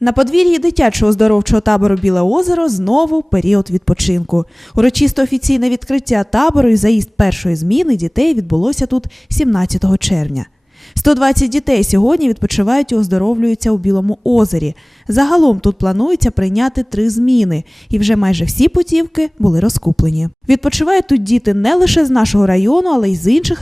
На подвір'ї дитячого здоровчого табору Біле озеро знову період відпочинку. Урочисто офіційне відкриття табору і заїзд першої зміни дітей відбулося тут 17 червня. 120 дітей сьогодні відпочивають і оздоровлюються у Білому озері. Загалом тут планується прийняти три зміни, і вже майже всі путівки були розкуплені. Відпочивають тут діти не лише з нашого району, але й з інших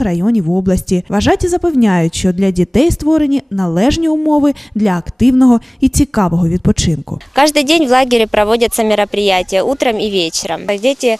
районів області. Вважаті запевняють, що для дітей створені належні умови для активного і цікавого відпочинку. Каждый день в лагере проводятся мероприятия утром и вечером. Дети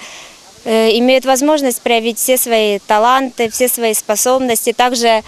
э, имеют возможность проявить все свои таланты, все свои способности. Также э,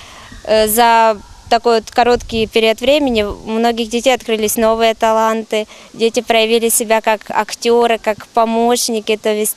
за такой вот короткий период времени у многих детей открылись новые таланты. Дети проявили себя как актеры, как помощники. То есть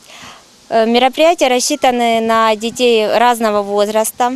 э, мероприятия рассчитаны на детей разного возраста.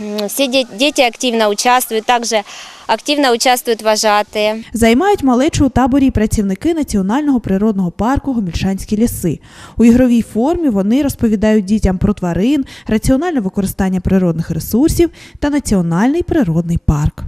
М, Все де- дети активно участвуют, также активно участвуют вожатые. Займають малечу у таборі й працівники Національного природного парку Гомільшанські ліси. У ігровій формі вони розповідають дітям про тварин, раціональне використання природних ресурсів та національний природний парк.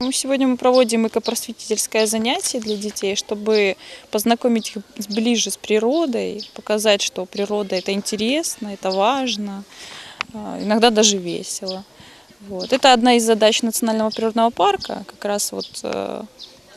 Ну, Сегодня мы проводим экопросветительское занятие для детей, чтобы познакомить их с- ближе с природой, показать, что природа это интересно, это важно, а, иногда даже весело. Вот. Это одна из задач Национального природного парка, как раз вот э,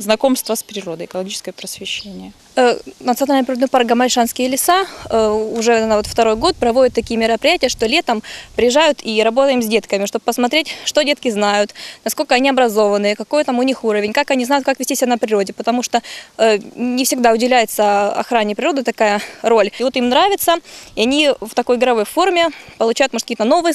знакомство с природой, экологическое просвещение. Э, Национальный природный парк Гамальшанские леса э, уже на вот второй год проводит такие мероприятия, что летом приезжают и работаем с детками, чтобы посмотреть, что детки знают, насколько они образованные, какой там у них уровень, как они знают, как вести себя на природе, потому что э, не всегда уделяется охране природы такая роль. И вот им нравится, и они в такой игровой форме получают, может, какие-то новые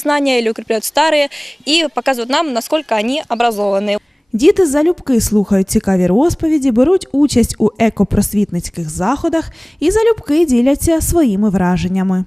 знания или укрепляют старые, и показывают нам, насколько они образованные. Діти залюбки слухають цікаві розповіді, беруть участь у екопросвітницьких заходах і залюбки діляться своїми враженнями.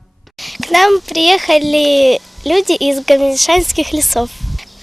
К нам приехали люди из гамельшанских лесов.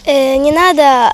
Э, Не надо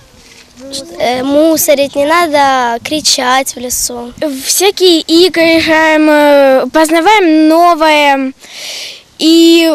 э, мусорить, не надо кричать в лесу. всякие игры играем, э, познаваем новое и,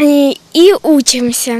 И, и учимся.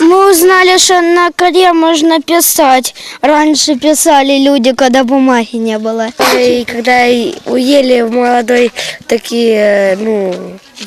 Мы узнали, что на коре можно писать. Раньше писали люди, когда бумаги не было. И когда уели молодой такие, ну,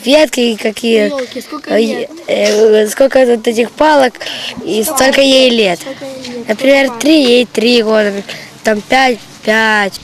ветки какие, э, сколько тут этих палок, и столько ей лет. Например, три, ей три года, там пять, пять.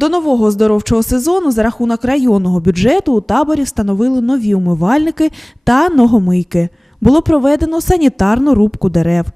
До нового оздоровчого сезону за рахунок районного бюджету у таборі встановили нові умивальники та ногомийки. Було проведено санітарну рубку дерев.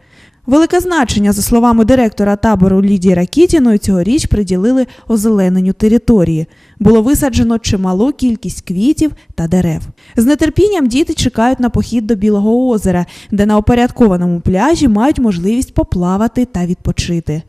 Велике значення, за словами директора табору Лідії Ракітіної, цьогоріч приділили озелененню території. Було висаджено чималу кількість квітів та дерев. З нетерпінням діти чекають на похід до Білого озера, де на опорядкованому пляжі мають можливість поплавати та відпочити.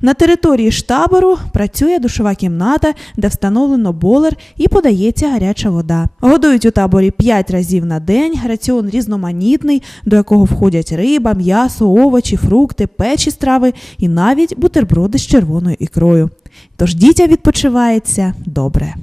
На території штабору працює душова кімната, де встановлено болер і подається гаряча вода. Годують у таборі 5 разів на день. Раціон різноманітний, до якого входять риба, м'ясо, овочі, фрукти, печі страви і навіть бутерброди з червоною ікрою. Тож дітям відпочивається добре.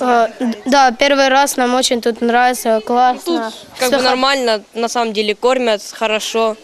Э, Да, первый раз нам очень тут нравится, классно. Как бы нормально, на самом деле, кормят хорошо.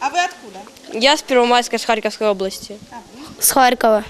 А ви откуда? Я с Первомайска, с Харьковской области. С Харькова.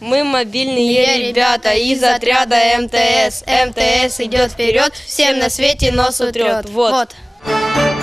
Мы мобильные ребята из отряда МТС. МТС идет вперед, всем на свете нос утрет. Вот. Вот.